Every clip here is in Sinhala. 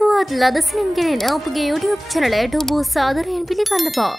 පුවත් ලදසිනින් ගෙනෙන අපගේ YouTube චැනලයට ඔබ සාදරයෙන් පිළිගන්නවා.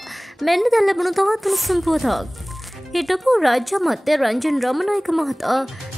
මෙන්න දැන් ලැබුණු තවත් උණුසුම් පුවතක්. හිටපු රාජ්‍ය මත්‍ය රංජන් රමනායක මහතා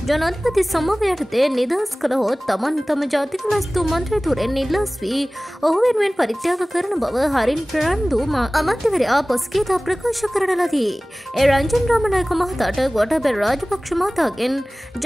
ජනාධිපති සමවයටතේ නිදහස් කළහොත් තමන් තම ජාතික ලස්තු මන්ත්‍රතුරෙන් නිල්ලස් වී ඔහු වෙනුවෙන් පරිත්‍යාග කරන බව හරින් ප්‍රරන්දූම අමත්‍යවරයා පොස්කේතා ප්‍රකාශ කරන ලදී. ඒ රංජන් රමනායක මහතාට ගොඩබැ රාජපක්ෂ මහතාගෙන්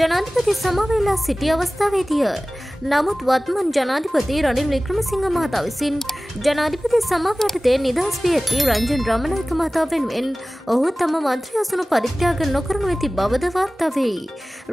ජනාධිපති සමවෙලා සිටි අවස්ථාවේදිය. නමුත් වත්මන් ජනාධිපති රනිල් වික්‍රමසිංහ මහතා විසින් ජනාධිපති සමාවයටතේ නිදහස් වී ඇති රංජන් රමණයක මහතා වෙනුවෙන් ඔහු තම මන්ත්‍රී අසුණු පරිත්‍යාග නොකරනු ඇති බවද වාර්තා වෙයි.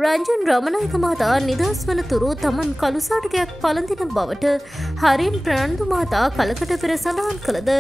රංජන් රමණයක මහතා නිදහස් වන තුරු තමන් කළුසාටකයක් පළඳින බවට හරින් ප්‍රනන්දු මහතා කලකට පෙර සඳහන් කළද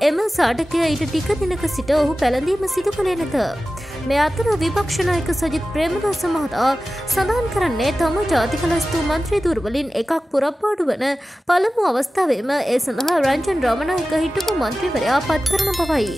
එම සාටකය ඊට ටික දිනක සිට ඔහු පැළඳීම සිදු කළේ නැත. මේ අතර විපක්ෂනායක සජිත් ප්‍රේමදාස මහතා සඳහන් කරන්නේ තම ජාතික ලස්තු මන්ත්‍රී දුර්වලින් එකක් පුරප්පාඩු වන පළමු අවස්ථාවේම ඒ සඳහා රංජන් රමණයක හිටපු මන්ත්‍රීවරයා පත් කරන බවයි.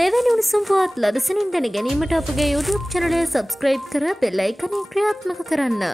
මෙවැනි උණුසුම් පුවත් ලදසනින් දැන ගැනීමට අපගේ YouTube චැනලය සබස්ක්‍රයිබ් කර බෙල් අයිකනය ක්‍රියාත්මක කරන්න.